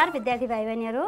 नमस्कार विद्यार्थी भाइ बहिनीहरू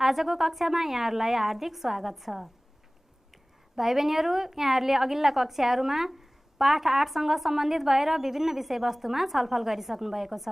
आजको कक्षामा यहाँहरूलाई हार्दिक स्वागत छ। भाइ बहिनीहरू यहाँहरूले अघिल्ला कक्षाहरूमा पाठ आठसँग सम्बन्धित भएर विभिन्न विषयवस्तुमा छलफल गरिसक्नु भएको छ।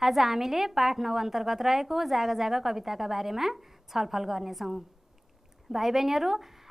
आज हामीले पाठ नौ अन्तर्गत रहेको जागा जागा कविताका बारेमा छलफल गर्नेछौँ। भाइ बहिनीहरू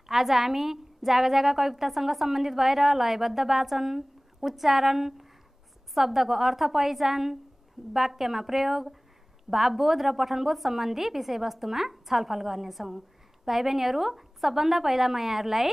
आज हामी जागा जागा कवितासँग सम्बन्धित भएर लयबद्ध वाचन उच्चारण शब्दको अर्थ पहिचान वाक्यमा प्रयोग भावबोध र पठनबोध सम्बन्धी विषयवस्तुमा छलफल गर्नेछौँ। भाइ बहिनीहरू सबभन्दा पहिला म यहाँहरूलाई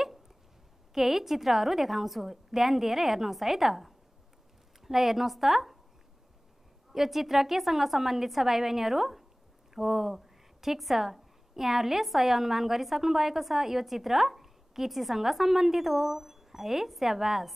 केही चित्रहरू देखाउँछु। ध्यान दिएर हेर्नुहोस् है त। ल हेर्नुहोस् त। यो चित्र केसँग सम्बन्धित छ भाइ बहिनीहरू हो ठिक छ। यहाँहरूले सही अनुमान गरिसक्नु भएको छ। यो चित्र कृषिसँग सम्बन्धित हो। है स्याबास।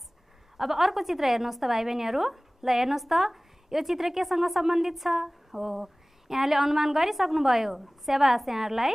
अब अर्को चित्र हेर्नुहोस् त भाइ बहिनीहरू ल हेर्नुहोस् त। यो चित्र केसँग सम्बन्धित छ? हो। यहाँले अनुमान गरिसक्नुभयो स्याबास यहाँहरूलाई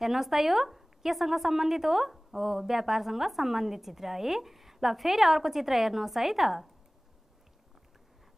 हेर्नुहोस् त यो केसँग सम्बन्धित हो? हो व्यापारसँग सम्बन्धित चित्र है। ल फेरि अर्को चित्र हेर्नुहोस् है त।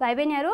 भाइ बहिनीहरू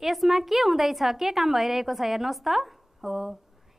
यसमा के हुँदैछ? के काम भइरहेको छ हेर्नुहोस् त। हो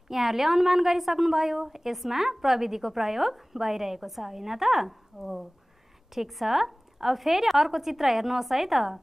यहाँहरूले अनुमान गरिसक्नुभयो यसमा प्रविधिको प्रयोग भइरहेको छ होइन त? हो ठिक छ। अब फेरि अर्को चित्र हेर्नुहोस् है त।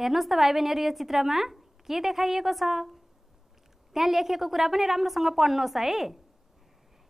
हेर्नुहोस् त भाइ बहिनीहरू यो चित्रमा के देखाइएको छ? त्यहाँ लेखिएको कुरा पनि राम्रोसँग पढ्नुहोस् है।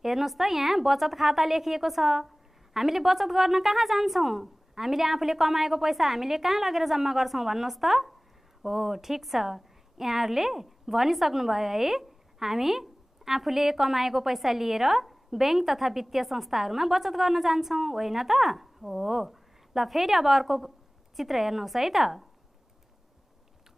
हेर्नुहोस् त यहाँ बचत खाता लेखिएको छ। हामीले बचत गर्न कहाँ जान्छौँ? हामीले आफूले कमाएको पैसा हामीले कहाँ लगेर जम्मा गर्छौँ भन्नुहोस् त। हो ठिक छ। यहाँहरूले भनिसक्नुभयो है हामी आफूले कमाएको पैसा लिएर ब्याङ्क तथा वित्तीय संस्थाहरूमा बचत गर्न जान्छौँ होइन त? हो। ल फेरि अब अर्को चित्र हेर्नुहोस् है त।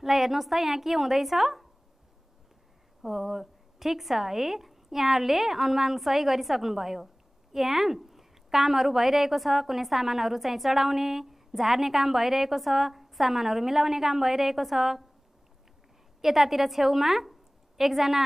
ल हेर्नुहोस् त यहाँ के हुँदैछ? हो ठिक छ है। यहाँहरूले अनुमान सही गरिसक्नुभयो। यहाँ कामहरू भइरहेको छ कुनै सामानहरू चाहिँ चढाउने झार्ने काम भइरहेको छ सामानहरू मिलाउने काम भइरहेको छ। यतातिर छेउमा एकजना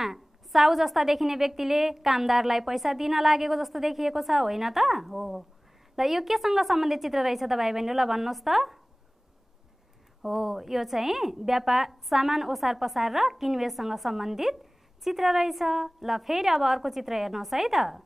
साउ जस्ता देखिने व्यक्तिले कामदारलाई पैसा दिन लागेको जस्तो देखिएको छ होइन त? हो ल यो केसँग सम्बन्धित चित्र रहेछ त भाइ बहिनी ल भन्नुहोस् त। हो यो चाहिँ व्यापार सामान ओसार पसार र किनबेचसँग सम्बन्धित चित्र रहेछ। ल फेरि अब अर्को चित्र हेर्नुहोस् है त।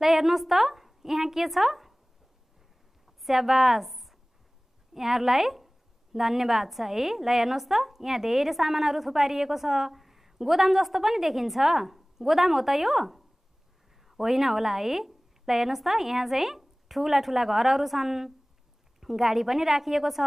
ल हेर्नुहोस् त यहाँ के छ? स्याबास यहाँहरूलाई धन्यवाद छ है। ल हेर्नुहोस् त यहाँ धेरै सामानहरू थुपारिएको छ। गोदाम जस्तो पनि देखिन्छ। गोदाम हो त यो? होइन होला है। ल हेर्नुहोस् त यहाँ चाहिँ ठुला ठुला घरहरू छन्। गाडी पनि राखिएको छ।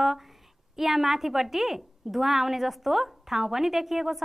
यहाँ माथिपट्टि धुवा आउने जस्तो ठाउँ पनि देखिएको छ।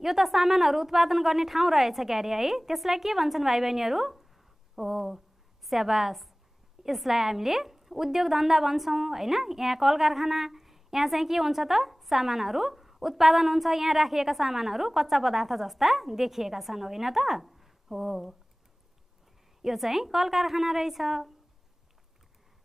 यो त सामानहरू उत्पादन गर्ने ठाउँ रहेछ क्यारे है। त्यसलाई के भन्छन् भाइ बहिनीहरू हो स्याबास। यसलाई हामीले उद्योग धन्दा भन्छौँ होइन? यहाँ कल कारखाना यहाँ चाहिँ के हुन्छ त? सामानहरू उत्पादन हुन्छ। यहाँ राखिएका सामानहरू कच्चा पदार्थ जस्ता देखिएका छन् होइन त? हो। यो चाहिँ कल कारखाना रहेछ।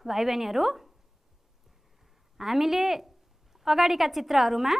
भाइ बहिनीहरू हामीले अगाडिका चित्रहरूमा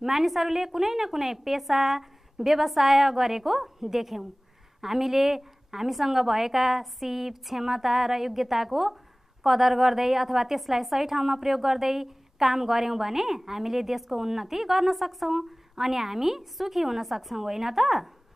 मानिसहरूले कुनै न कुनै पेसा व्यवसाय गरेको देख्यौँ। हामीले हामीसँग भएका सिप क्षमता र योग्यताको कदर गर्दै अथवा त्यसलाई सही ठाउँमा प्रयोग गर्दै काम गऱ्यौँ भने हामीले देशको उन्नति गर्न सक्छौँ अनि हामी सुखी हुन सक्छौँ होइन त?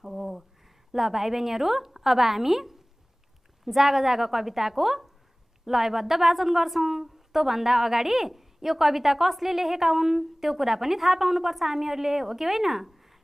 हो। ल भाइ बहिनीहरू अब हामी जाग जाग कविताको लयबद्ध वाचन गर्छौँ। त्योभन्दा अगाडि यो कविता कसले लेखेका हुन्? त्यो कुरा पनि थाहा पाउनुपर्छ हामीहरूले हो कि होइन?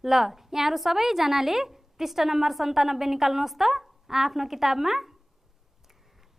ल यहाँहरू सबैजनाले पृष्ठ नम्बर सन्तानब्बे निकाल्नुहोस् त आफ्नो किताबमा।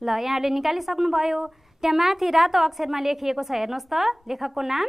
ल यहाँले निकालिसक्नुभयो। त्यहाँ माथि रातो अक्षरमा लेखिएको छ हेर्नुहोस् त लेखकको नाम।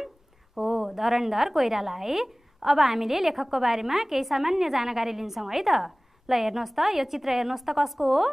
हो धरणधर कोइराला है। अब हामीले लेखकको बारेमा केही सामान्य जानकारी लिन्छौँ है त। ल हेर्नुहोस् त यो चित्र हेर्नुहोस् त कसको हो?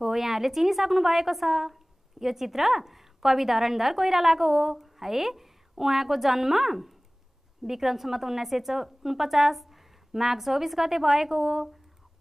हो यहाँहरूले चिनिसक्नु भएको छ। यो चित्र कवि धरणधर कोइरालाको हो। है उहाँको जन्म विक्रम सम्मत उन्नाइस सय चौ उनपचास माघ चौबिस गते भएको हो।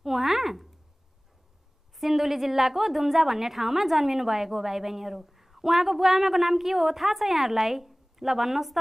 उहाँ सिन्धुली जिल्लाको दुम्जा भन्ने ठाउँमा जन्मिनु भएको हो भाइ बहिनीहरू उहाँको बुवा आमाको नाम के हो? थाहा छ यहाँहरूलाई? ल भन्नुहोस् त।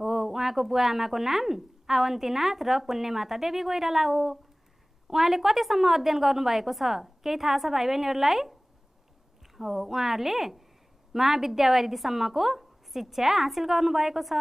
हो उहाँको बुवा आमाको नाम आवन्तीनाथ र पुण्यमाता देवी कोइराला हो। उहाँले कतिसम्म अध्ययन गर्नुभएको छ? केही थाहा छ भाइ बहिनीहरूलाई हो उहाँहरूले महाविद्यावरिदीसम्मको शिक्षा हासिल गर्नुभएको छ।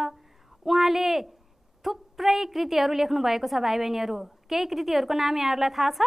उहाँले थुप्रै कृतिहरू लेख्नुभएको छ भाइ बहिनीहरू केही कृतिहरूको नाम यहाँहरूलाई थाहा छ?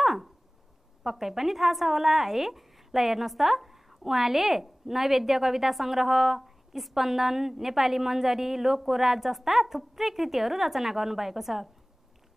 पक्कै पनि थाहा छ होला है। ल हेर्नुहोस् त। उहाँले नैवेद्य कविता सङ्ग्रह स्पन्दन नेपाली मन्जरी लोकको राज जस्ता थुप्रै कृतिहरू रचना गर्नुभएको छ।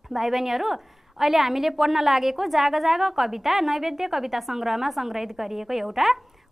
भाइ बहिनीहरू अहिले हामीले पढ्न लागेको जाग जाग कविता नैवेद्य कविता सङ्ग्रहमा सङ्ग्रहित गरिएको एउटा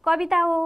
कविता हो।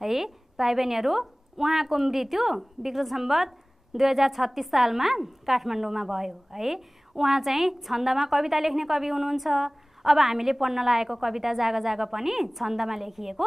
है भाइ बहिनीहरू उहाँको मृत्यु विक्रम सम्बत दुई हजार छत्तिस सालमा काठमाडौँमा भयो। है उहाँ चाहिँ छन्दमा कविता लेख्ने कवि हुनुहुन्छ। अब हामीले पढ्न लागेको कविता जाग जाग पनि छन्दमा लेखिएको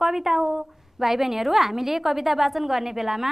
कविता हो। भाइ बहिनीहरू हामीले कविता वाचन गर्ने बेलामा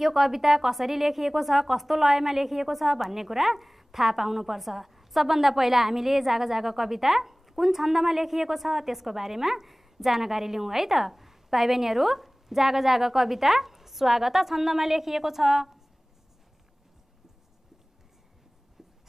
यो कविता कसरी लेखिएको छ कस्तो लयमा लेखिएको छ भन्ने कुरा थाहा पाउनुपर्छ। सबभन्दा पहिला हामीले जाग जाग कविता कुन छन्दमा लेखिएको छ त्यसको बारेमा जानकारी लिउँ है त। भाइ बहिनीहरू जाग जाग कविता स्वागत छन्दमा लेखिएको छ।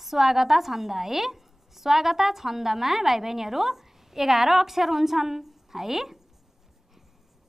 स्वागत छन्द है। स्वागत छन्दमा भाइ बहिनीहरू एघार अक्षर हुन्छन् है।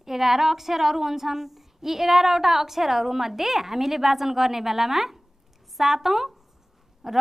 एघार अक्षरहरू हुन्छन्। यी एघारवटा अक्षरहरूमध्ये हामीले वाचन गर्ने बेलामा सातौँ र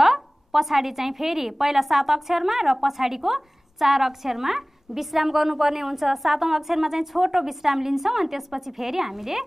पछाडि चाहिँ फेरि पहिला सात अक्षरमा र पछाडिको चार अक्षरमा विश्राम गर्नुपर्ने हुन्छ। सातौँ अक्षरमा चाहिँ छोटो विश्राम लिन्छौँ अनि त्यसपछि फेरि हामीले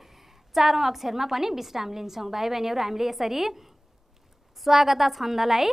चारौँ अक्षरमा पनि विश्राम लिन्छौँ। भाइ बहिनीहरू हामीले यसरी स्वागत छन्दलाई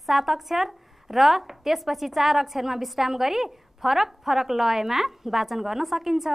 सात अक्षर र त्यसपछि चार अक्षरमा विश्राम गरी फरक फरक लयमा वाचन गर्न सकिन्छ।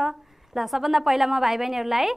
ल सबभन्दा पहिला म भाइ बहिनीहरूलाई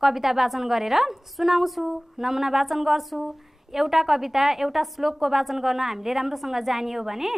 कविता वाचन गरेर सुनाउँछु नमुना वाचन गर्छु। एउटा कविता एउटा श्लोकको वाचन गर्न हामीले राम्रोसँग जानियो भने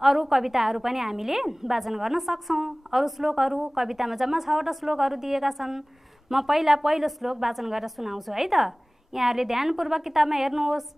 अरू कविताहरू पनि हामीले वाचन गर्न सक्छौँ। अरू श्लोकहरू कवितामा जम्मा छवटा श्लोकहरू दिएका छन्। म पहिला पहिलो श्लोक वाचन गरेर सुनाउँछु है त। यहाँहरूले ध्यानपूर्वक किताबमा हेर्नुहोस्।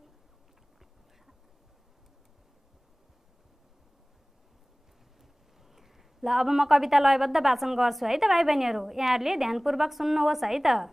ल अब म कविता लयबद्ध वाचन गर्छु है त भाइ बहिनीहरू यहाँहरूले ध्यानपूर्वक सुन्नुहोस् है त।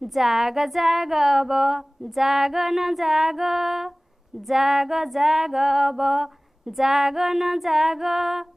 जाग जाग अब जाग न जाग जाग जाग अब जाग न जाग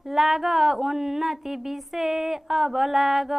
लाग उन्नति विषय अब लाग।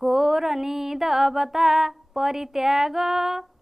घोर निद अबता परित्याग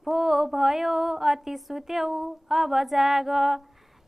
भो भयो अति सुत्यौ अब जाग।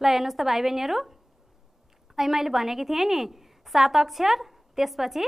ल हेर्नुहोस् त भाइ बहिनीहरू अहिले मैले भनेकी थिएँ नि सात अक्षर त्यसपछि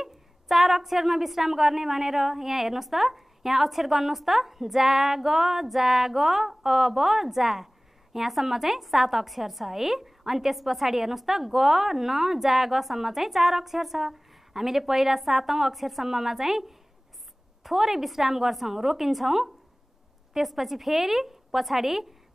चार अक्षरमा विश्राम गर्ने भनेर। यहाँ हेर्नुहोस् त यहाँ अक्षर गर्नुहोस् त। जा ग जा ग अब जा। यहाँसम्म चाहिँ सात अक्षर छ है। अनि त्यस पछाडि हेर्नुहोस् त ग न जा गसम्म चाहिँ चार अक्षर छ। हामीले पहिला सातौँ अक्षरसम्ममा चाहिँ थोरै विश्राम गर्छौँ रोकिन्छौँ। त्यसपछि फेरि पछाडि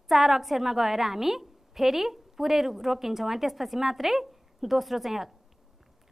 चार अक्षरमा गएर हामी फेरि पुरै रोकिन्छौँ अनि त्यसपछि मात्रै दोस्रो चाहिँ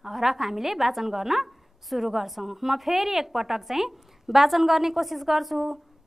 हरफ हामीले वाचन गर्न सुरु गर्छौँ। म फेरि एकपटक चाहिँ वाचन गर्ने कोसिस गर्छु।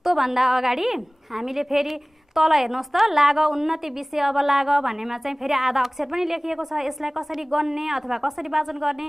त्योभन्दा अगाडि हामीले फेरि तल हेर्नुहोस् त लाग उन्नति विषय अब लाग भन्नेमा चाहिँ फेरि आधा अक्षर पनि लेखिएको छ। यसलाई कसरी गन्ने अथवा कसरी वाचन गर्ने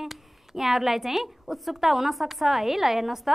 यहाँहरूलाई चाहिँ उत्सुकता हुनसक्छ है। ल हेर्नुहोस् त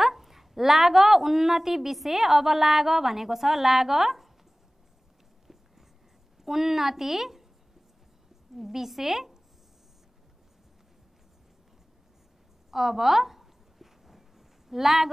लाग उन्नति विषय अब लाग भनेको छ लाग उन्नति विषय अब लाग।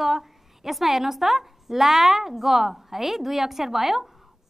यसमा हेर्नुहोस् त ला ग है दुई अक्षर भयो।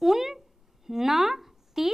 उन न ति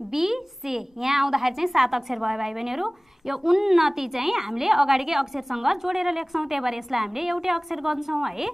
बि से। यहाँ आउँदाखेरि चाहिँ सात अक्षर भयो भाइ बहिनीहरू। यो उन्नति चाहिँ हामीले अगाडिकै अक्षरसँग जोडेर लेख्छौँ। त्यही भएर यसलाई हामीले एउटै अक्षर गर्छौँ है।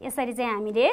यसरी चाहिँ हामीले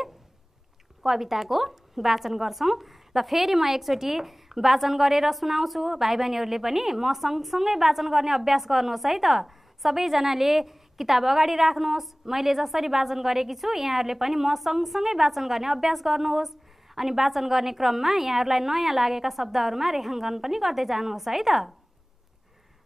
कविताको वाचन गर्छौँ। ल फेरि म एकचोटि वाचन गरेर सुनाउँछु। भाइ बहिनीहरूले पनि म सँगसँगै वाचन गर्ने अभ्यास गर्नुहोस् है त। सबैजनाले किताब अगाडि राख्नुहोस्। मैले जसरी वाचन गरेकी छु यहाँहरूले पनि म सँगसँगै वाचन गर्ने अभ्यास गर्नुहोस्। अनि वाचन गर्ने क्रममा यहाँहरूलाई नयाँ लागेका शब्दहरूमा रेखाङ्कन पनि गर्दै जानुहोस् है त।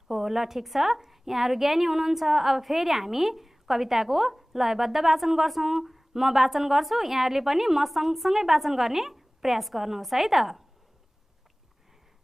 हो ल ठिक छ। यहाँहरू ज्ञानी हुनुहुन्छ। अब फेरि हामी कविताको लयबद्ध वाचन गर्छौँ। म वाचन गर्छु यहाँहरूले पनि म सँगसँगै वाचन गर्ने प्रयास गर्नुहोस् है त।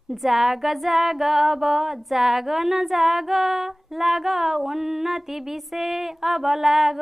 जाग जाग अब जाग न जाग लाग उन्नति विषय अब लाग।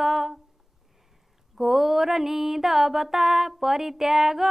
घोर निद अबता परित्याग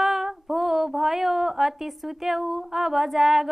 भो भयो अति सुत्यौ अब जाग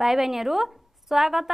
भाइ बहिनीहरू स्वागत।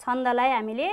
छन्दलाई हामीले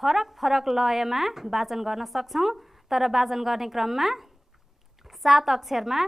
फरक फरक लयमा वाचन गर्न सक्छौँ तर वाचन गर्ने क्रममा सात अक्षरमा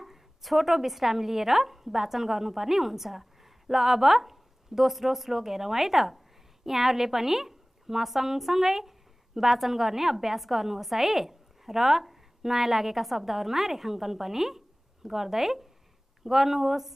छोटो विश्राम लिएर वाचन गर्नुपर्ने हुन्छ। ल अब दोस्रो श्लोक हेरौँ है त। यहाँहरूले पनि म सँगसँगै वाचन गर्ने अभ्यास गर्नुहोस् है। र नयाँ लागेका शब्दहरूमा रेखाङ्कन पनि गर्दै गर्नुहोस्।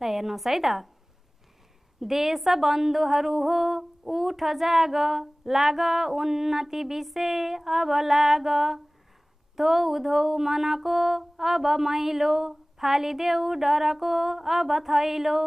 ल हेर्नुहोस् है त। देश बन्धुहरू हो उठ जाग लाग उन्नति विषय अब लाग। धौ धौ मनको अब मैलो फालिदेऊ डरको अब थैलो।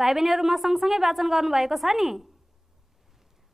भाइ बहिनीहरू म सँगसँगै वाचन गर्नुभएको छ नि?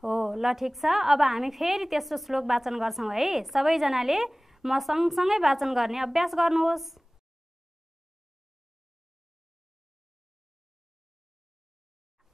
हो ल ठिक छ। अब हामी फेरि तेस्रो श्लोक वाचन गर्छौँ है। सबैजनाले म सँगसँगै वाचन गर्ने अभ्यास गर्नुहोस्।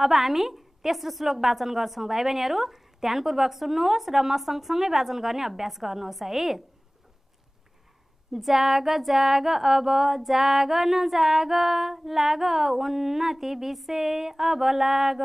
अब हामी तेस्रो श्लोक वाचन गर्छौँ। भाइ बहिनीहरू ध्यानपूर्वक सुन्नुहोस् र म सँगसँगै वाचन गर्ने अभ्यास गर्नुहोस् है। जाग जाग अब जाग न जाग लाग उन्नति विषय अब लाग।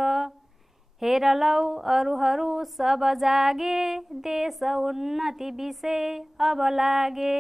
हेर लौ अरूहरू सब जागे देश उन्नति विषय अब लागे।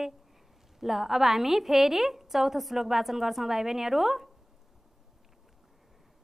ल अब हामी फेरि चौथो श्लोक वाचन गर्छौँ भाइ बहिनीहरू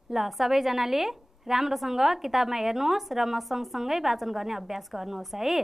ल सबैजनाले राम्रोसँग किताबमा हेर्नुहोस् र म सँगसँगै वाचन गर्ने अभ्यास गर्नुहोस् है।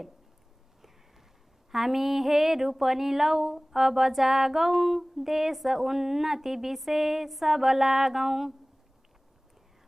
हामी हेरु पनि लौ अब जागौँ देश उन्नति विषय सब लागौँ।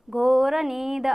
घोर निद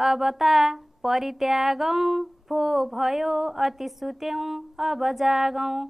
ता परित्यागौँ फो भयो अति सुत्यौँ अब जागौँ।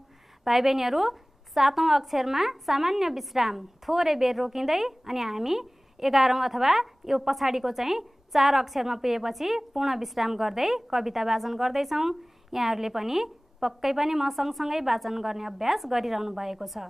भाइ बहिनीहरू सातौँ अक्षरमा सामान्य विश्राम थोरै बेर रोकिँदै अनि हामी एघारौँ अथवा यो पछाडिको चाहिँ चार अक्षरमा पुगेपछि पूर्ण विश्राम गर्दै कविता वाचन गर्दैछौँ। यहाँहरूले पनि पक्कै पनि म सँगसँगै वाचन गर्ने अभ्यास गरिरहनु भएको छ।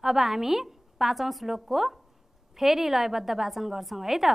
अब हामी पाँचौँ श्लोकको फेरि लयबद्ध वाचन गर्छौँ है त।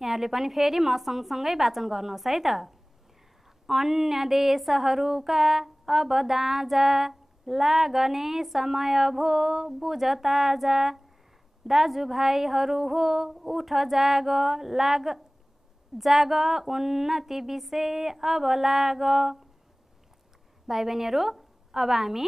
यहाँहरूले पनि फेरि म सँगसँगै वाचन गर्नुहोस् है त। अन्य देशहरूका अब दाजा लागने समय भो बुझ ताजा दाजुभाइहरू हो उठ जाग लाग जाग उन्नति विषय अब लाग। भाइ बहिनीहरू अब हामी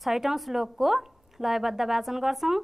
छैटौँ श्लोकको लयबद्ध वाचन गर्छौँ।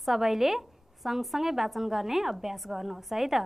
सबैले सँगसँगै वाचन गर्ने अभ्यास गर्नुहोस् है त।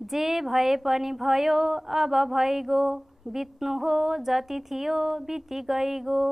जे भए पनि भयो अब भइगो बित्नु हो जति थियो बिति गइगो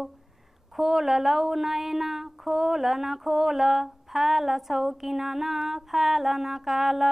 खोल लौ नयन खोल न खोल। फाल छौ किन न फाल न काल।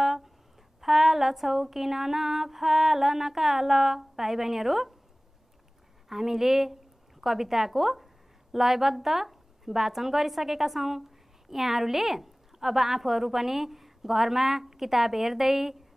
फाल छौ किन न फाल न काल। भाइ बहिनीहरू हामीले कविताको लयबद्ध वाचन गरिसकेका छौँ। यहाँहरूले अब आफूहरू पनि घरमा किताब हेर्दै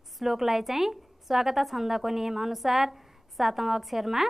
श्लोकलाई चाहिँ स्वागत छन्दको नियमअनुसार सातौँ अक्षरमा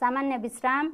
सामान्य विश्राम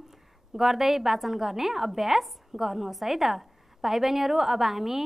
गर्दै वाचन गर्ने अभ्यास गर्नुहोस् है त। भाइ बहिनीहरू अब हामी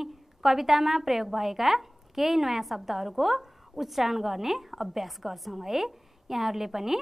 कवितामा प्रयोग भएका केही नयाँ शब्दहरूको उच्चारण गर्ने अभ्यास गर्छौँ है। यहाँहरूले पनि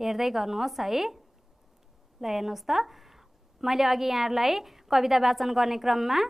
हेर्दै गर्नुहोस् है। ल हेर्नुहोस् त। मैले अघि यहाँहरूलाई कविता वाचन गर्ने क्रममा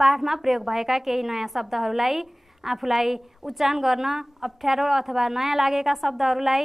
पाठमा प्रयोग भएका केही नयाँ शब्दहरूलाई आफूलाई उच्चारण गर्न अप्ठ्यारो अथवा नयाँ लागेका शब्दहरूलाई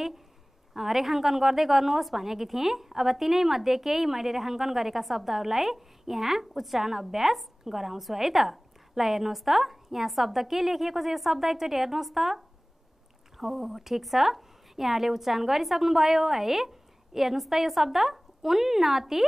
रेखाङ्कन गर्दै गर्नुहोस् भनेकी थिएँ। अब तिनैमध्ये केही मैले रेखाङ्कन गरेका शब्दहरूलाई यहाँ उच्चारण अभ्यास गराउँछु है त। ल हेर्नुहोस् त यहाँ शब्द के लेखिएको छ यो शब्द एकचोटि हेर्नुहोस् त। हो ठिक छ। यहाँले उच्चारण गरिसक्नुभयो है। हेर्नुहोस् त यो शब्द उन्नति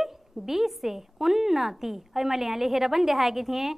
विषे उन्नति। है मैले यहाँ लेखेर पनि देखाएकी थिएँ।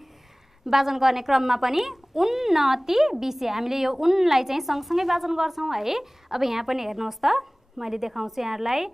वाचन गर्ने क्रममा पनि उन्नति विषय। हामीले यो उनलाई चाहिँ सँगसँगै वाचन गर्छौँ है। अब यहाँ पनि हेर्नुहोस् त मैले देखाउँछु यहाँहरूलाई।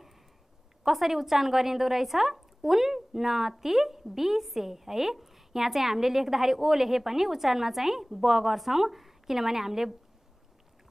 कसरी उच्चारण गरिँदो रहेछ? उन्नति विषे है। यहाँ चाहिँ हामीले लेख्दाखेरि ओ लेखे पनि उच्चारणमा चाहिँ ब गर्छौँ किनभने हामीले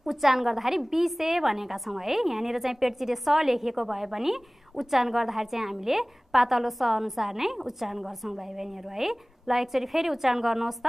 उच्चारण गर्दाखेरि बिसे भनेका छौँ है। यहाँनिर चाहिँ पेटचिरे स लेखिएको भए पनि उच्चारण गर्दाखेरि चाहिँ हामीले पातलो स अनुसार नै उच्चारण गर्छौँ भाइ बहिनीहरू है। ल एकचोटि फेरि उच्चारण गर्नुहोस् त।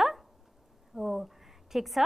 हो ठिक छ।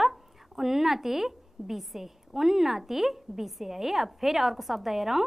उन्नति विषय उन्नति विषय है। अब फेरि अर्को शब्द हेरौँ।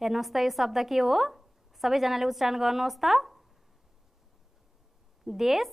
हेर्नुहोस् त यो शब्द के हो? सबैजनाले उच्चारण गर्नुहोस् त। देश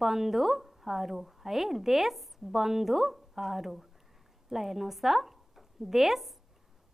बन्धुहरू है। देश बन्धुहरू ल हेर्नुहोस् त। देश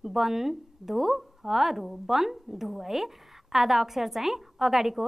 बन्धुहरू बन्धु है। आधा अक्षर चाहिँ अगाडिको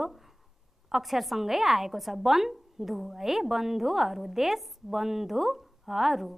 अक्षरसँगै आएको छ। बन्धु है? बन्धुहरू देश बन्धुहरू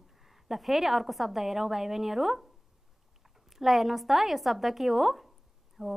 ल फेरि अर्को शब्द हेरौँ भाइ बहिनीहरू ल हेर्नुहोस् त यो शब्द के हो? हो।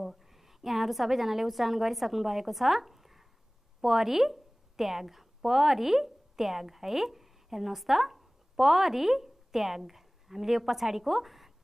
यहाँहरू सबैजनाले उच्चारण गरिसक्नु भएको छ। परित्याग परित्याग है? हेर्नुहोस् त परित्याग। हामीले यो पछाडिको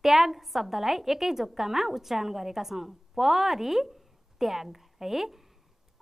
त्याग शब्दलाई एकै जोक्कामा उच्चारण गरेका छौँ। परित्याग है?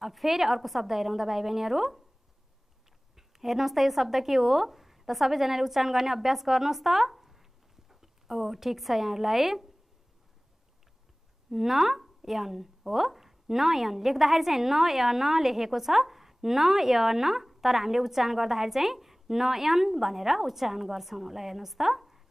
अब फेरि अर्को शब्द हेरौँ त भाइ बहिनीहरू हेर्नुहोस् त यो शब्द के हो? र सबैजनाले उच्चारण गर्ने अभ्यास गर्नुहोस् त। हो ठिक छ यहाँहरूलाई। नयन हो। नयन लेख्दाखेरि चाहिँ न न लेखेको छ। न य न तर हामीले उच्चारण गर्दाखेरि चाहिँ नयन भनेर उच्चारण गर्छौँ। ल हेर्नुहोस् त।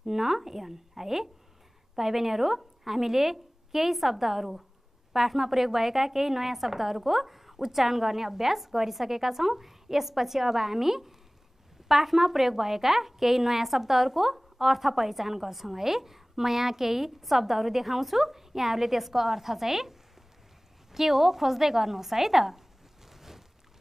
नयन है। भाइ बहिनीहरू हामीले केही शब्दहरू पाठमा प्रयोग भएका केही नयाँ शब्दहरूको उच्चारण गर्ने अभ्यास गरिसकेका छौँ। यसपछि अब हामी पाठमा प्रयोग भएका केही नयाँ शब्दहरूको अर्थ पहिचान गर्छौँ है। म यहाँ केही शब्दहरू देखाउँछु। यहाँहरूले त्यसको अर्थ चाहिँ के हो खोज्दै गर्नुहोस् है त।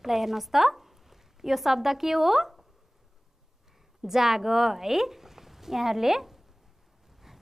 ल हेर्नुहोस् त। यो शब्द के हो? जाग है। यहाँहरूले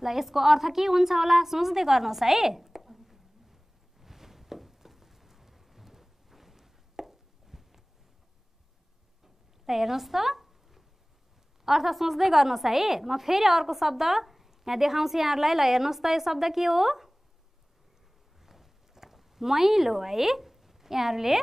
ल यसको अर्थ के हुन्छ होला सोच्दै गर्नुहोस् है। हेर्नुहोस् त। अर्थ सोच्दै गर्नुहोस् है। म फेरि अर्को शब्द यहाँ देखाउँछु यहाँहरूलाई। ल हेर्नुहोस् त यो शब्द के हो? मैलो है। यहाँहरूले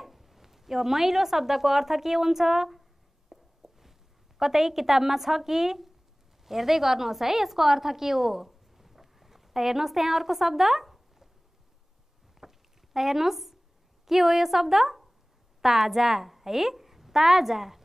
यो मैलो शब्दको अर्थ के हुन्छ? कतै किताबमा छ कि? हेर्दै गर्नुहोस् है यसको अर्थ के हो? हेर्नुहोस् त यहाँ अर्को शब्द। हेर्नुहोस् के हो यो शब्द? ताजा है। ताजा।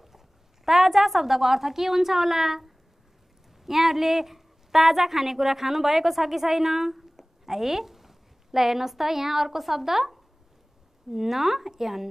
ताजा शब्दको अर्थ के हुन्छ होला? यहाँहरूले ताजा खानेकुरा खानुभएको छ कि छैन? है? ल हेर्नुहोस् त यहाँ अर्को शब्द नयन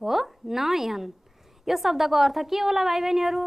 हो नयन यो शब्दको अर्थ के होला भाइ बहिनीहरू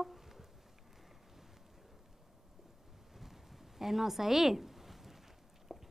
हेर्नुहोस् है।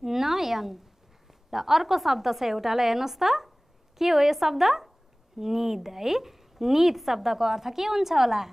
नयन ल अर्को शब्द छ एउटा ल हेर्नुहोस् त। के हो यो शब्द? निद है? निद शब्दको अर्थ के हुन्छ होला?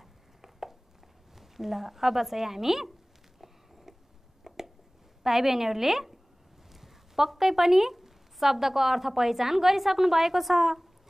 ल अब चाहिँ हामी भाइ बहिनीहरूले पक्कै पनि शब्दको अर्थ पहिचान गरिसक्नु भएको छ।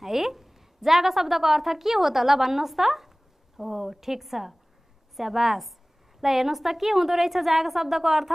है? जागा शब्दको अर्थ के हो त? ल भन्नुहोस् त। हो ठिक छ। स्याबास। ल हेर्नुहोस् त के हुँदो रहेछ जागा शब्दको अर्थ?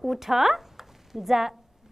उठ जा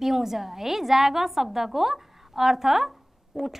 पिउँछ है? जाग शब्दको अर्थ उठ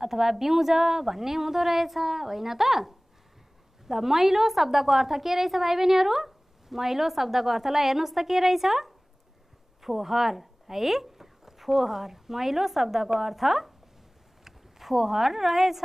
अथवा बिउज भन्ने हुँदो रहेछ होइन त? ल मैलो शब्दको अर्थ के रहेछ भाइ बहिनीहरू मैलो शब्दको अर्थ ल हेर्नुहोस् त के रहेछ? फोहर है? फोहर मैलो शब्दको अर्थ फोहर रहेछ।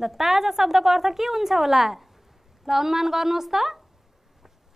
ल ताजा शब्दको अर्थ के हुन्छ होला? ल अनुमान गर्नुहोस् त।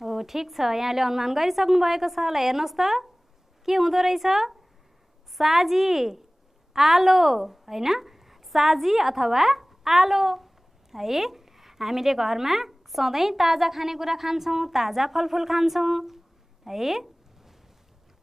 हो ठिक छ यहाँले अनुमान गरिसक्नु भएको छ। ल हेर्नुहोस् त। के हुँदो रहेछ? साजी। आलो होइन? साजी अथवा आलो। है हामीले घरमा सधैँ ताजा खानेकुरा खान्छौँ ताजा फलफुल खान्छौँ है?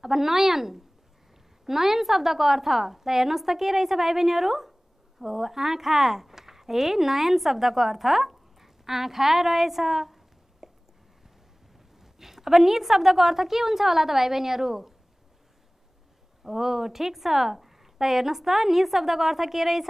अब नयन। नयन शब्दको अर्थ ल हेर्नुहोस् त के रहेछ भाइ बहिनीहरू हो आँखा। है नयन शब्दको अर्थ आँखा रहेछ। अब निद शब्दको अर्थ के हुन्छ होला त भाइ बहिनीहरू हो ठिक छ। ल हेर्नुहोस् त निद शब्दको अर्थ के रहेछ?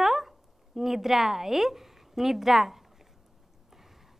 निद्रा है निद्रा।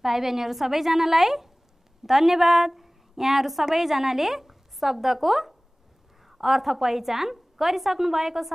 भाइ बहिनीहरू सबैजनालाई धन्यवाद। यहाँहरू सबैजनाले शब्दको अर्थ पहिचान गरिसक्नु भएको छ।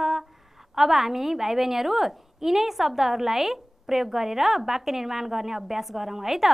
अब हामी भाइ बहिनीहरू यिनै शब्दहरूलाई प्रयोग गरेर वाक्य निर्माण गर्ने अभ्यास गरौँ है त।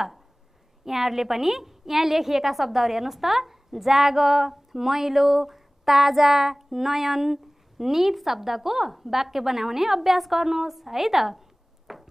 यहाँहरूले पनि यहाँ लेखिएका शब्दहरू हेर्नुहोस् त। जाग मैलो ताजा नयन निद शब्दको वाक्य बनाउने अभ्यास गर्नुहोस् है त?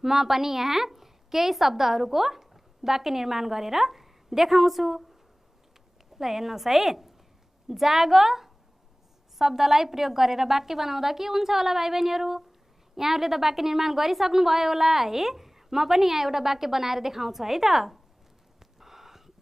म पनि यहाँ केही शब्दहरूको वाक्य निर्माण गरेर देखाउँछु। ल हेर्नुहोस् है। जाग शब्दलाई प्रयोग गरेर वाक्य बनाउँदा के हुन्छ होला भाइ बहिनीहरू यहाँहरूले त वाक्य निर्माण गरिसक्नुभयो होला है? म पनि यहाँ एउटा वाक्य बनाएर देखाउँछु है त?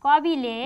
कविले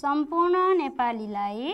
सम्पूर्ण नेपालीलाई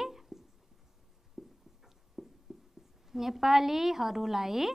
नेपालीहरूलाई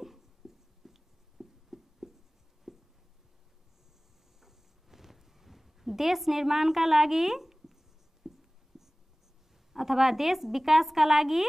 देश निर्माणका लागि अथवा देश विकासका लागि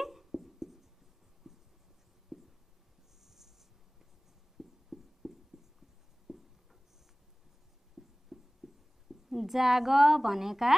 जाग भनेका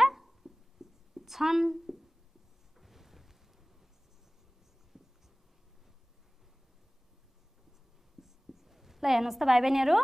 छन् ल हेर्नुहोस् त भाइ बहिनीहरू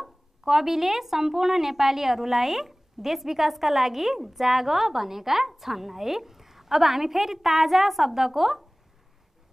कविले सम्पूर्ण नेपालीहरूलाई देश विकासका लागि जाग भनेका छन् है। अब हामी फेरि ताजा शब्दको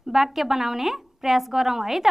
वाक्य बनाउने प्रयास गरौँ है त।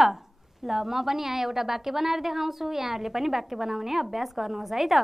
ल म पनि यहाँ एउटा वाक्य बनाएर देखाउँछु। यहाँहरूले पनि वाक्य बनाउने अभ्यास गर्नुहोस् है त।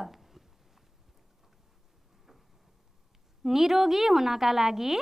निरोगी हुनका लागि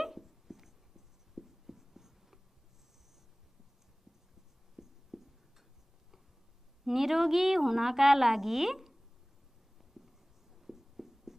निरोगी हुनका लागि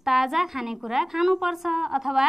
ताजा खानेकुरा खानुपर्छ अथवा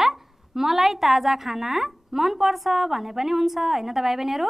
मलाई ताजा खाना मनपर्छ भने पनि हुन्छ होइन त भाइ बहिनीहरू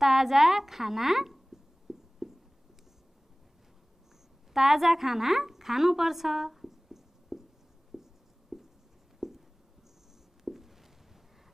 ताजा खाना ताजा खाना खानुपर्छ।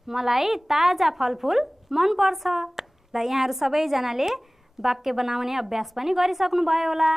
मलाई ताजा फलफुल मनपर्छ। ल यहाँहरू सबैजनाले वाक्य बनाउने अभ्यास पनि गरिसक्नुभयो होला।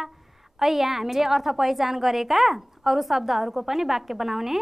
अहिले यहाँ हामीले अर्थ पहिचान गरेका अरू शब्दहरूको पनि वाक्य बनाउने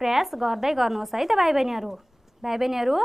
प्रयास गर्दै गर्नुहोस् है त भाइ बहिनीहरू भाइ बहिनीहरू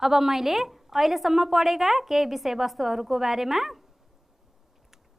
अब मैले अहिलेसम्म पढेका केही विषयवस्तुहरूको बारेमा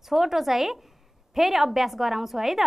छोटो चाहिँ फेरि अभ्यास गराउँछु है त।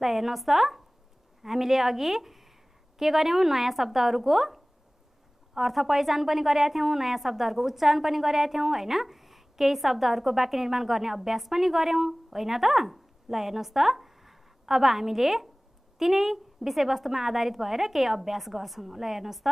ल हेर्नुहोस् त। हामीले अघि के गऱ्यौँ नयाँ शब्दहरूको अर्थ पहिचान पनि गरेका थियौँ नयाँ शब्दहरूको उच्चारण पनि गरेका थियौँ होइन? केही शब्दहरूको वाक्य निर्माण गर्ने अभ्यास पनि गऱ्यौँ होइन त? ल हेर्नुहोस् त। अब हामीले तिनै विषयवस्तुमा आधारित भएर केही अभ्यास गर्छौँ। ल हेर्नुहोस् त।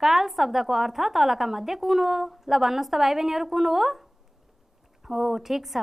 काल शब्दको अर्थ तलका मध्ये कुन हो? ल भन्नुहोस् त भाइ बहिनीहरू कुन हो? हो ठिक छ।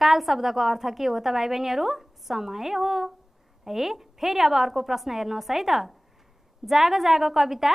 काल शब्दको अर्थ के हो त भाइ बहिनीहरू समय हो। है फेरि अब अर्को प्रश्न हेर्नुहोस् है त। जाग जाग कविता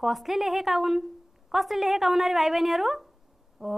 कसले लेखेका हुन्? कसले लेखेका हुन् अरे भाइ बहिनीहरू हो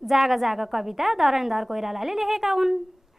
जाग जाग कविता धरणधर कोइरालाले लेखेका हुन्।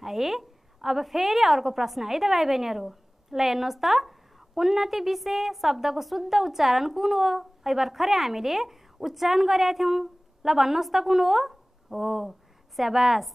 है अब फेरि अर्को प्रश्न है त भाइ बहिनीहरू ल हेर्नुहोस् त उन्नति विषय शब्दको शुद्ध उच्चारण कुन हो? अहिले भर्खरै हामीले उच्चारण गरेका थियौँ। ल भन्नुहोस् त कुन हो? हो स्याबास।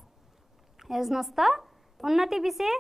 हेर्नुहोस् त उन्नति विषय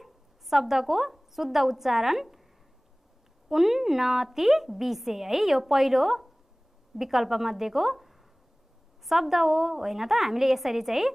शब्दको शुद्ध उच्चारण उन्नति विषय है। यो पहिलो विकल्पमध्येको शब्द हो। होइन त? हामीले यसरी चाहिँ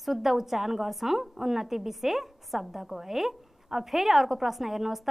शुद्ध उच्चारण गर्छौँ उन्नति विषय शब्दको है। अब फेरि अर्को प्रश्न हेर्नुहोस् त।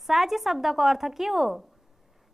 साझी शब्दको अर्थ के हो?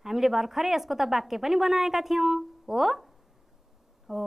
हामीले भर्खरै यसको त वाक्य पनि बनाएका थियौँ। हो? हो।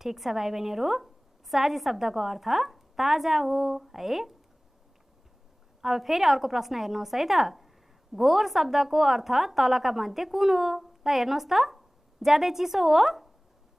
ठिक छ भाइ बहिनीहरू साझी शब्दको अर्थ ताजा हो है। अब फेरि अर्को प्रश्न हेर्नुहोस् है त। घोर शब्दको अर्थ तलका मध्ये कुन हो? ल हेर्नुहोस् त। ज्यादै चिसो हो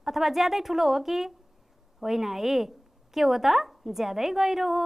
अथवा ज्यादै ठुलो हो कि? होइन है। के हो त? ज्यादै गहिरो हो।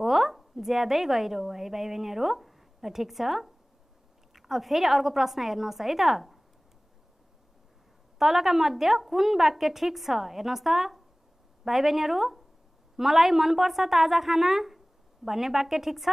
हो ज्यादै गहिरो हो है भाइ बहिनीहरू ठिक छ। अब फेरि अर्को प्रश्न हेर्नुहोस् है त। तलका मध्ये कुन वाक्य ठिक छ? हेर्नुहोस् त। भाइ बहिनीहरू मलाई मनपर्छ ताजा खाना भन्ने वाक्य ठिक छ?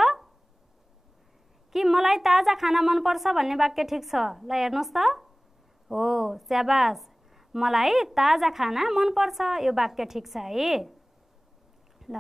कि मलाई ताजा खाना मनपर्छ भन्ने वाक्य ठिक छ? ल हेर्नुहोस् त। हो स्याबास। मलाई ताजा खाना मनपर्छ यो वाक्य ठिक छ है। ल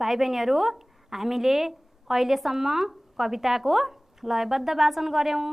भाइ बहिनीहरू हामीले अहिलेसम्म कविताको लयबद्ध वाचन गऱ्यौँ।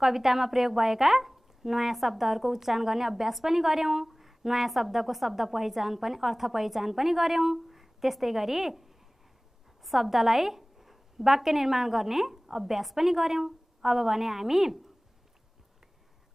कवितामा प्रयोग भएका नयाँ शब्दहरूको उच्चारण गर्ने अभ्यास पनि गऱ्यौँ। नयाँ शब्दको शब्द पहिचान पनि अर्थ पहिचान पनि गऱ्यौँ। त्यस्तै गरी शब्दलाई वाक्य निर्माण गर्ने अभ्यास पनि गऱ्यौँ। अब भने हामी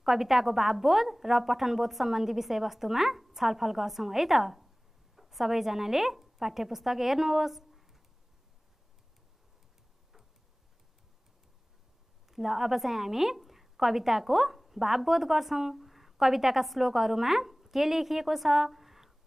कविताको भावबोध र पठनबोध सम्बन्धी विषयवस्तुमा छलफल गर्छौँ है त? सबैजनाले पाठ्यपुस्तक हेर्नुहोस्। ल अब चाहिँ हामी कविताको भावबोध गर्छौँ। कविताका श्लोकहरूमा के लेखिएको छ?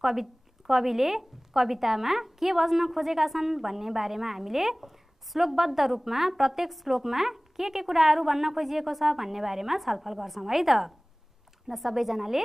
कवि कविले कवितामा के बज्न खोजेका छन् भन्ने बारेमा हामीले श्लोकबद्ध रूपमा प्रत्येक श्लोकमा के के कुराहरू भन्न खोजिएको छ भन्ने बारेमा छलफल गर्छौँ है त? र सबैजनाले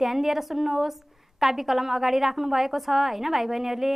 ध्यान दिएर सुन्नुहोस्। कापी कलम अगाडि राख्नु भएको छ होइन भाइ बहिनीहरूले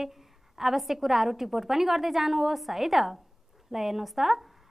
आवश्यक कुराहरू टिपोट पनि गर्दै जानुहोस् है त? ल हेर्नुहोस् त।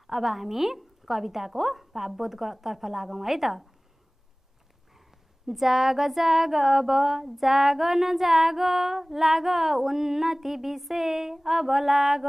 अब हामी कविताको भावबोधतर्फ लागौँ है त? जाग जाग अब जाग न जाग लाग उन्नति विषय अब लाग।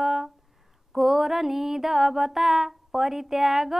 घोर निद अबता परित्याग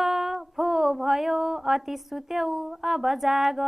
फो भयो अति सुत्यौ अब जाग।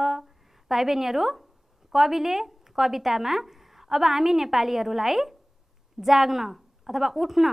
भाइ बहिनीहरू कविले कवितामा अब हामी नेपालीहरूलाई जाग्न अथवा उठ्न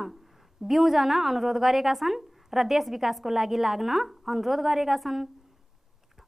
बिउजन अनुरोध गरेका छन् र देश विकासको लागि लाग्न अनुरोध गरेका छन्।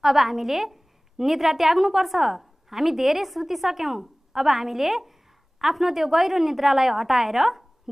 अब हामीले निद्रा त्याग्नुपर्छ। हामी धेरै सुतिसक्यौँ। अब हामीले आफ्नो त्यो गहिरो निद्रालाई हटाएर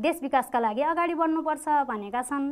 देश विकासका लागि अगाडि बढ्नुपर्छ भनेका छन्।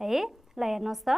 है ल हेर्नुहोस् त।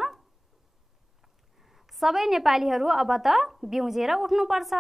सबै नेपालीहरू अब त बिउजेर उठ्नुपर्छ।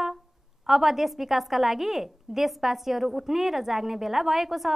अब देश विकासका लागि देशवासीहरू उठ्ने र जाग्ने बेला भएको छ।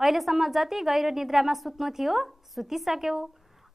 अहिलेसम्म जति गहिरो निद्रामा सुत्नु थियो सुतिसक्यौ।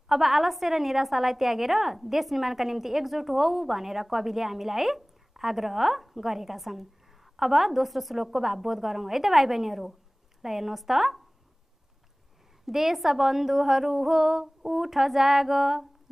अब आलस्य र निराशालाई त्यागेर देश निर्माणका निम्ति एकजुट हौ भनेर कविले हामीलाई आग्रह गरेका छन्। अब दोस्रो श्लोकको भावबोध गरौँ है त भाइ बहिनीहरू ल हेर्नुहोस् त। देशबन्धुहरू हो उठ जाग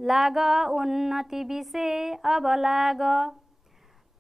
लाग उन्नति विषय अब लाग।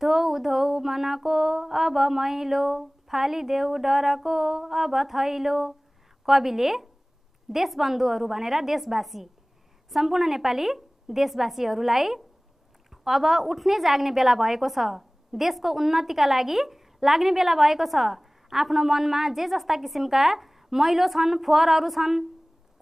धौ धौ मनको अब मैलो फालिदेऊ डरको अब थैलो। कविले देशबन्धुहरू भनेर देशवासी सम्पूर्ण नेपाली देशवासीहरूलाई अब उठ्ने जाग्ने बेला भएको छ। देशको उन्नतिका लागि लाग्ने बेला भएको छ। आफ्नो मनमा जे जस्ता किसिमका मैलो छन् फोहोरहरू छन्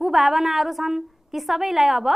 कुभावनाहरू छन् ती सबैलाई अब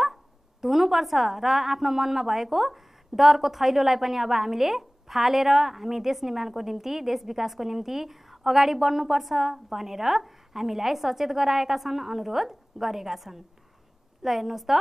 धुनुपर्छ र आफ्नो मनमा भएको डरको थैलोलाई पनि अब हामीले फालेर हामी देश निर्माणको निम्ति देश विकासको निम्ति अगाडि बढ्नुपर्छ भनेर हामीलाई सचेत गराएका छन् अनुरोध गरेका छन्। ल हेर्नुहोस् त।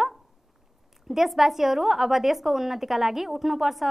देशवासीहरू अब देशको उन्नतिका लागि उठ्नुपर्छ।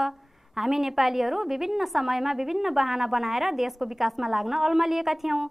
हामी नेपालीहरू विभिन्न समयमा विभिन्न बहाना बनाएर देशको विकासमा लाग्न अल्मलिएका थियौँ।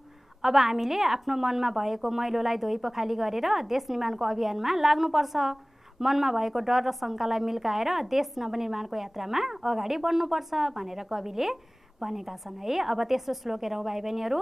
अब हामीले आफ्नो मनमा भएको मैलोलाई धोइ पखाली गरेर देश निर्माणको अभियानमा लाग्नुपर्छ। मनमा भएको डर र शङ्कालाई मिल्काएर देश नवनिर्माणको यात्रामा अगाडि बढ्नुपर्छ भनेर कविले भनेका छन् है। अब तेस्रो श्लोक हेरौँ भाइ बहिनीहरू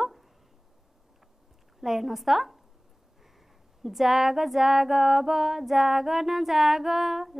ल हेर्नुहोस् त। जाग जाग अब जाग न जाग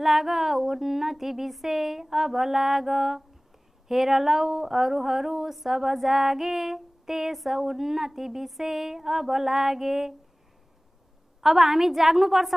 लाग उन्नति विषय अब लाग। हेर लौ अरूहरू सब जागे। तेस उन्नति विषय अब लागे। अब हामी जाग्नुपर्छ।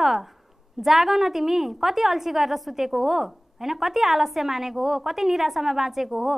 जाग न तिमी कति अल्छी गरेर सुतेको हो? होइन कति आलस्य मानेको हो? कति निराशामा बाँचेको हो?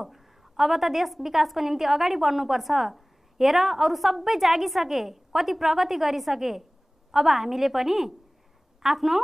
अब त देश विकासको निम्ति अगाडि बढ्नुपर्छ। हेर अरू सबै जागिसके कति प्रगति गरिसके। अब हामीले पनि आफ्नो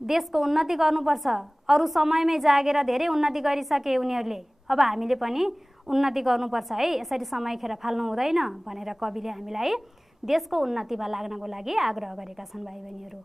देशको उन्नति गर्नुपर्छ। अरू समयमै जागेर धेरै उन्नति गरिसके उनीहरूले। अब हामीले पनि उन्नति गर्नुपर्छ है। यसरी समय खेर फाल्नु हुँदैन भनेर कविले हामीलाई देशको उन्नतिमा लाग्नको लागि आग्रह गरेका छन् भाइ बहिनीहरू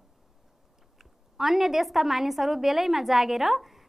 अन्य देशका मानिसहरू बेलैमा जागेर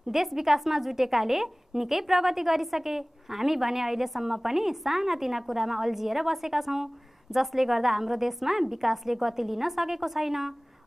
देश विकासमा जुटेकाले निकै प्रगति गरिसके। हामी भने अहिलेसम्म पनि सानातिना कुरामा अल्झिएर बसेका छौँ जसले गर्दा हाम्रो देशमा विकासले गति लिन सकेको छैन।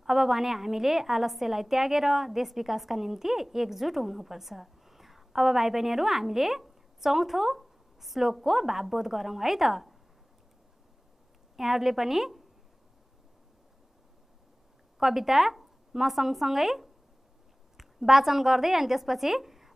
अब भने हामीले आलस्यलाई त्यागेर देश विकासका निम्ति एकजुट हुनुपर्छ। अब भाइ बहिनीहरू हामीले चौथो श्लोकको भावबोध गरौँ है त? यहाँहरूले पनि कविता म सँगसँगै वाचन गर्दै अनि त्यसपछि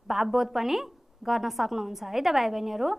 भावबोध पनि गर्न सक्नुहुन्छ है त भाइ बहिनीहरू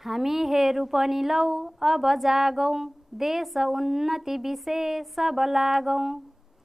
हामी हेरु पनि लौ अब जागौँ देश उन्नति विषय सब लागौँ।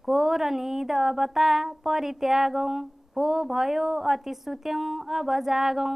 घोर निद अब ता परित्यागौँ हो भयो अति सुत्यौँ अब जागौँ।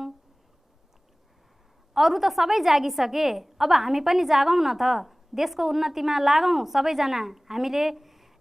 अरू त सबै जागिसके। अब हामी पनि जागौँ न त। देशको उन्नतिमा लागौँ सबैजना। हामीले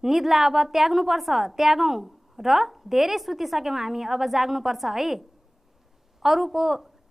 निदलाई अब त्याग्नुपर्छ त्यागौँ र धेरै सुतिसक्यौँ हामी अब जाग्नुपर्छ है। अरूको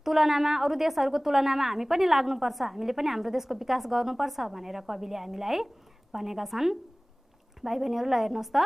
तुलनामा अरू देशहरूको तुलनामा हामी पनि लाग्नुपर्छ। हामीले पनि हाम्रो देशको विकास गर्नुपर्छ भनेर कविले हामीलाई भनेका छन्। भाइ बहिनीहरू ल हेर्नुहोस् त।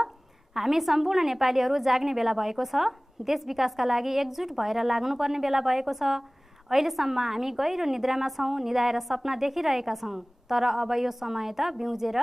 हामी सम्पूर्ण नेपालीहरू जाग्ने बेला भएको छ। देश विकासका लागि एकजुट भएर लाग्नुपर्ने बेला भएको छ। अहिलेसम्म हामी गहिरो निद्रामा छौँ निधाएर सपना देखिरहेका छौँ तर अब यो समय त बिउजेर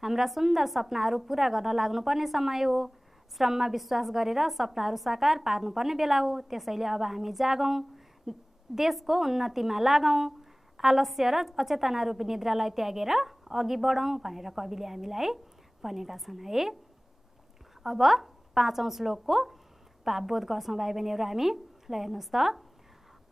हाम्रा सुन्दर सपनाहरू पुरा गर्न लाग्नुपर्ने समय हो। श्रममा विश्वास गरेर सपनाहरू साकार पार्नुपर्ने बेला हो। त्यसैले अब हामी जागौँ देशको उन्नतिमा लागौँ आलस्य र अचेतना रूपी निद्रालाई त्यागेर अघि बढौँ भनेर कविले हामीलाई भनेका छन् है। अब पाँचौँ श्लोकको भावबोध गर्छौँ भाइ बहिनीहरू हामी। ल हेर्नुहोस् त।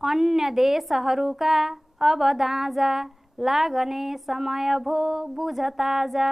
अन्य देशहरूका अब दाँजा लागने समय भो बुझ ताजा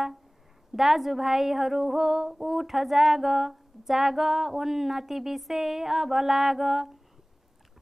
दाजुभाइहरू हो उठ जाग जाग उन्नति विषय अब लाग।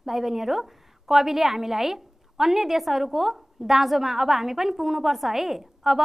भाइ बहिनीहरू कविले हामीलाई अन्य देशहरूको दाँजोमा अब हामी पनि पुग्नुपर्छ है। अब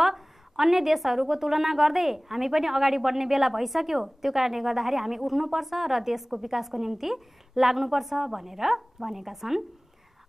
अन्य देशहरूको तुलना गर्दै हामी पनि अगाडि बढ्ने बेला भइसक्यो। त्यो कारणले गर्दाखेरि हामी उठ्नुपर्छ र देशको विकासको निम्ति लाग्नुपर्छ भनेर भनेका छन्।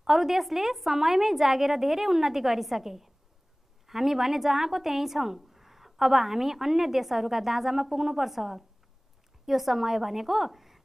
अरू देशले समयमै जागेर धेरै उन्नति गरिसके। हामी भने जहाँको त्यहीँ छौँ। अब हामी अन्य देशहरूका दाँजामा पुग्नुपर्छ। यो समय भनेको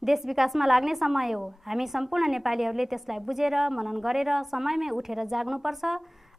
देश विकासमा लाग्ने समय हो। हामी सम्पूर्ण नेपालीहरूले त्यसलाई बुझेर मनन गरेर समयमै उठेर जाग्नुपर्छ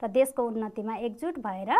र देशको उन्नतिमा एकजुट भएर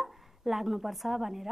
लाग्नुपर्छ भनेर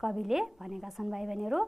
कविले भनेका छन् भाइ बहिनीहरू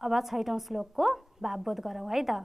अब छैटौँ श्लोकको भावबोध गरौँ है त।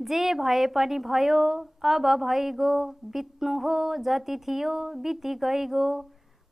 जे भए पनि भयो अब भइगो बित्नु हो जति थियो बिति गइगो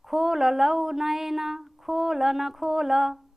खोल लौ नयन खोल न खोल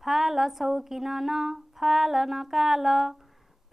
फाल छौ किन न फाल न काल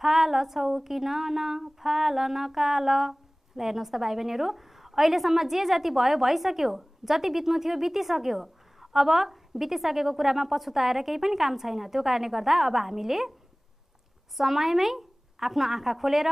फाल छौ किन न फाल न काल। ल हेर्नुहोस् त भाइ बहिनीहरू अहिलेसम्म जे जति भयो भइसक्यो। जति बित्नु थियो बितिसक्यो। अब बितिसकेको कुरामा पछुताएर केही पनि काम छैन। त्यो कारणले गर्दा अब हामीले समयमै आफ्नो आँखा खोलेर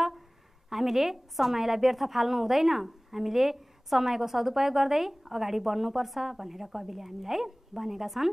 हामीले समयलाई व्यर्थ फाल्नु हुँदैन। हामीले समयको सदुपयोग गर्दै अगाडि बढ्नुपर्छ भनेर कविले हामीलाई भनेका छन्।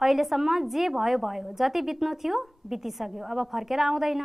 अहिलेसम्म जे भयो भयो। जति बित्नु थियो बितिसक्यो। अब फर्केर आउँदैन।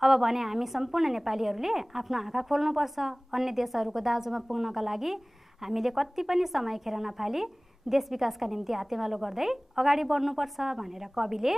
अब भने हामी सम्पूर्ण नेपालीहरूले आफ्नो आँखा खोल्नुपर्छ। अन्य देशहरूको दाजुमा पुग्नका लागि हामीले कति पनि समय खेर नफाली देश विकासका निम्ति हातेमालो गर्दै अगाडि बढ्नुपर्छ भनेर कविले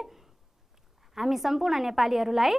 हामी सम्पूर्ण नेपालीहरूलाई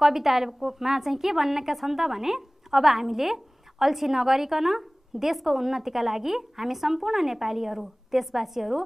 कवितामा चाहिँ के भन्नेका छन् त भने अब हामीले अल्छी नगरिकन देशको उन्नतिका लागि हामी सम्पूर्ण नेपालीहरू देशवासीहरू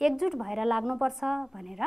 एकजुट भएर लाग्नुपर्छ भनेर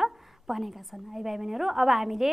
भनेका छन्। है भाइ बहिनीहरू अब हामीले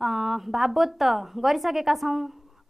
भावबोध त गरिसकेका छौँ।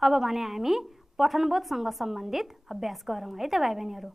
अब भने हामी पठनबोधसँग सम्बन्धित अभ्यास गरौँ है त भाइ बहिनीहरू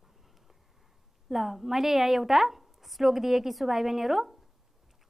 ल मैले यहाँ एउटा श्लोक दिएकी छु भाइ बहिनीहरू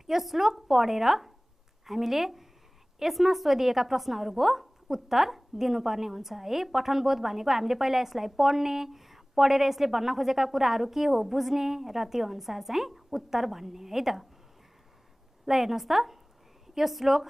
यो श्लोक पढेर हामीले यसमा सोधिएका प्रश्नहरूको उत्तर दिनुपर्ने हुन्छ है। पठनबोध भनेको हामीले पहिला यसलाई पढ्ने पढेर यसले भन्न खोजेका कुराहरू के हो बुझ्ने र त्यो अनुसार चाहिँ उत्तर भन्ने है त। ल हेर्नुहोस् त। यो श्लोक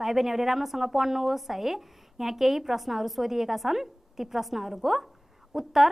भाइ बहिनीहरूले राम्रोसँग पढ्नुहोस् है। यहाँ केही प्रश्नहरू सोधिएका छन्। ती प्रश्नहरूको उत्तर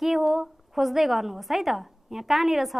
के हो? खोज्दै गर्नुहोस् है त। यहाँ कहाँनिर छ?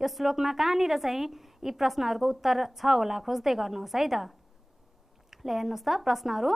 यो श्लोकमा कहाँनिर चाहिँ यी प्रश्नहरूको उत्तर छ होला? खोज्दै गर्नुहोस् है त। ल हेर्नुहोस् त प्रश्नहरू।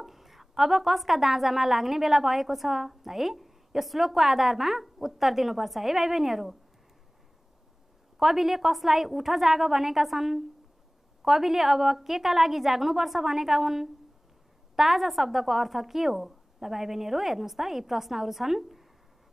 अब कसका दाँजामा लाग्ने बेला भएको छ? है यो श्लोकको आधारमा उत्तर दिनुपर्छ है भाइ बहिनीहरू कविले कसलाई उठ जाग भनेका छन्? कविले अब के का लागि जाग्नुपर्छ भनेका हुन्? ताजा शब्दको अर्थ के हो? ल भाइ बहिनीहरू हेर्नुहोस् त यी प्रश्नहरू छन्।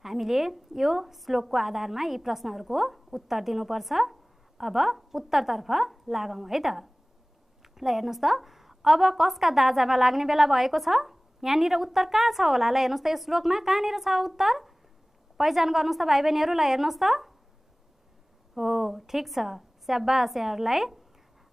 हामीले यो श्लोकको आधारमा यी प्रश्नहरूको उत्तर दिनुपर्छ। अब उत्तरतर्फ लागौँ है त। ल हेर्नुहोस् त। अब कसका दाजामा लाग्ने बेला भएको छ? यहाँनिर उत्तर कहाँ छ होला? ल हेर्नुहोस् त यो श्लोकमा कहाँनिर छ उत्तर? पहिचान गर्नुहोस् त भाइ बहिनीहरू ल हेर्नुहोस् त। हो ठिक छ स्याबास यहाँहरूलाई।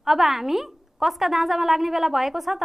अब हामी कसका दाँजामा लाग्ने बेला भएको छ त?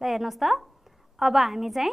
ल हेर्नुहोस् त। अब हामी चाहिँ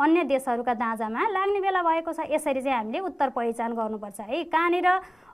अन्य देशहरूका दाँजामा लाग्ने बेला भएको छ। यसरी चाहिँ हामीले उत्तर पहिचान गर्नुपर्छ। है कहाँनिर?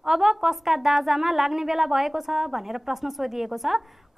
अब कसका दाँजामा लाग्ने बेला भएको छ भनेर प्रश्न सोधिएको छ।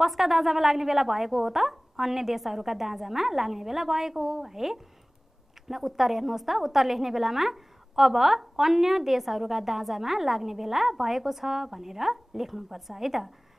कसका दाँजामा लाग्ने बेला भएको हो त? अन्य देशहरूका दाँजामा लाग्ने बेला भएको हो है। ल उत्तर हेर्नुहोस् त। उत्तर लेख्ने बेलामा अब अन्य देशहरूका दाँजामा लाग्ने बेला भएको छ भनेर लेख्नुपर्छ है त।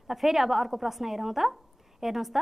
र फेरि अब अर्को प्रश्न हेरौँ त। हेर्नुहोस् त।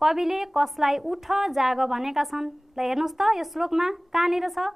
कविले कसलाई उठ जाग भनेका छन्? ल हेर्नुहोस् त यो श्लोकमा कहाँनिर छ?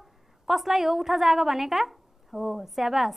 कसलाई हो उठ जाग भनेका? हो स्याबास।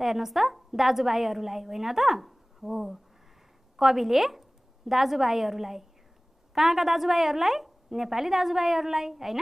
ल हेर्नुहोस् त दाजुभाइहरूलाई होइन त? हो। कविले दाजुभाइहरूलाई कहाँका दाजुभाइहरूलाई? नेपाली दाजुभाइहरूलाई होइन?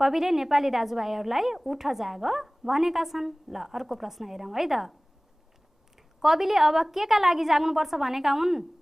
कविले नेपाली दाजुभाइहरूलाई उठ जाग भनेका छन्। ल अर्को प्रश्न हेरौँ है त। कविले अब के का लागि जाग्नुपर्छ भनेका हुन्?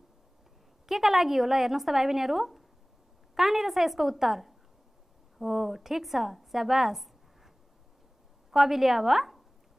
के का लागि हो ल हेर्नुहोस् त भाइ बहिनीहरू कहाँनिर छ यसको उत्तर? हो ठिक छ स्याबास कविले अब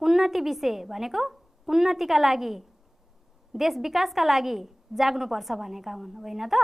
उन्नति विषय भनेको उन्नतिका लागि देश विकासका लागि जाग्नुपर्छ भनेका हुन् होइन त?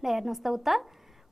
ल हेर्नुहोस् त उत्तर।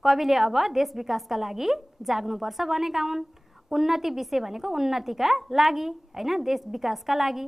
कविले अब देश विकासका लागि जाग्नुपर्छ भनेका हुन् उन्नति विषय भनेको उन्नतिका लागि होइन? देश विकासका लागि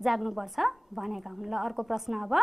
जाग्नुपर्छ भनेका हुन्। ल अर्को प्रश्न अब।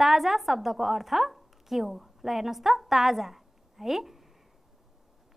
ताजा शब्दको अर्थ के हो? ल हेर्नुहोस् त ताजा है?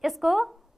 यसको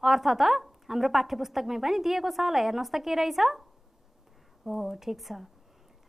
अर्थ त हाम्रो पाठ्यपुस्तकमै पनि दिएको छ। ल हेर्नुहोस् त के रहेछ? हो ठिक छ।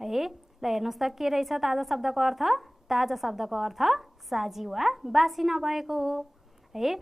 है ल हेर्नुहोस् त के रहेछ ताजा शब्दको अर्थ? ताजा शब्दको अर्थ साजी वा बासी नभएको हो। है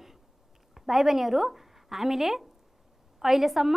भाइ बहिनीहरू हामीले अहिलेसम्म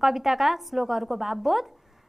कविताका श्लोकहरूको भावबोध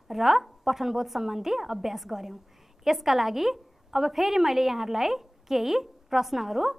र पठनबोध सम्बन्धी अभ्यास गऱ्यौँ। यसका लागि अब फेरि मैले यहाँहरूलाई केही प्रश्नहरूबाट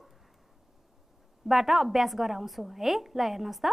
अभ्यास गराउँछु है। ल हेर्नुहोस् त।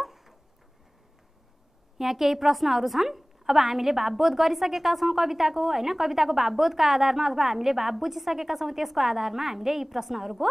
यहाँ केही प्रश्नहरू छन्। अब हामीले भावबोध गरिसकेका छौँ कविताको होइन? कविताको भावबोधका आधारमा अथवा हामीले भाव बुझिसकेका छौँ त्यसको आधारमा हामीले यी प्रश्नहरूको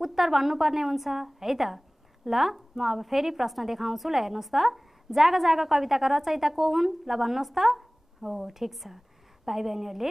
उत्तर भन्नुपर्ने हुन्छ है त? ल म अब फेरि प्रश्न देखाउँछु। ल हेर्नुहोस् त। जागा जागा कविताका रचयिता को हुन्? ल भन्नुहोस् त। हो ठिक छ। भाइ बहिनीहरूले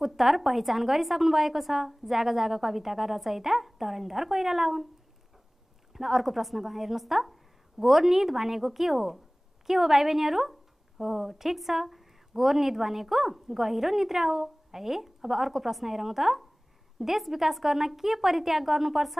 उत्तर पहिचान गरिसक्नु भएको छ। जागा जागा कविताका रचयिता धरणधर कोइराला हुन्। र अर्को प्रश्न हेर्नुहोस् त घोर निद भनेको के हो? के हो भाइ बहिनीहरू हो ठिक छ। घोर निद भनेको गहिरो निद्रा हो। है अब अर्को प्रश्न हेरौँ त। देश विकास गर्न के परित्याग गर्नुपर्छ?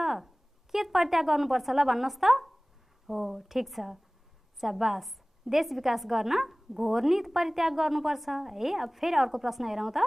के परित्याग गर्नुपर्छ ल भन्नुहोस् त। हो ठिक छ। स्याबास देश विकास गर्न घोर निद परित्याग गर्नुपर्छ। है अब फेरि अर्को प्रश्न हेरौँ त।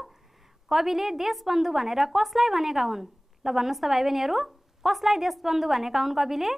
कविले देशबन्धु भनेर कसलाई भनेका हुन्? ल भन्नुहोस् त भाइ बहिनीहरू कसलाई देशबन्धु भनेका हुन् कविले?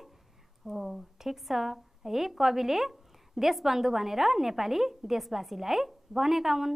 हो ठिक छ। है कविले देशबन्धु भनेर नेपाली देशवासीलाई भनेका हुन्।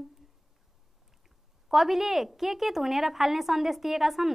कविले के के धुनेर फाल्ने सन्देश दिएका छन्?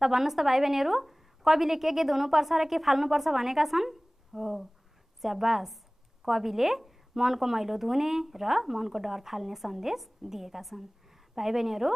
ल भन्नुहोस् त भाइ बहिनीहरू कविले के के धुनुपर्छ र के फाल्नुपर्छ भनेका छन्? हो स्याबास। कविले मनको मैलो धुने र मनको डर फाल्ने सन्देश दिएका छन्। भाइ बहिनीहरू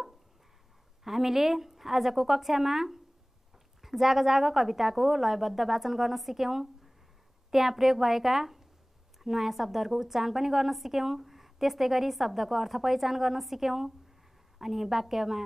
हामीले आजको कक्षामा जागा जागा कविताको लयबद्ध वाचन गर्न सिक्यौँ। त्यहाँ प्रयोग भएका नयाँ शब्दहरूको उच्चारण पनि गर्न सिक्यौँ। त्यस्तै गरी शब्दको अर्थ पहिचान गर्न सिक्यौँ अनि वाक्यमा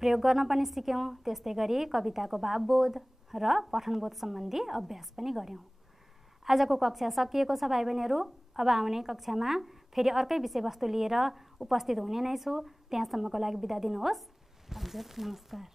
प्रयोग गर्न पनि सिक्यौँ। त्यस्तै गरी कविताको भावबोध र पठनबोध सम्बन्धी अभ्यास पनि गऱ्यौँ। आजको कक्षा सकिएको छ भाइ बहिनीहरू अब आउने कक्षामा फेरि अर्कै विषयवस्तु लिएर उपस्थित हुने नै छु। त्यहाँसम्मको लागि बिदा दिनुहोस्। नमस्कार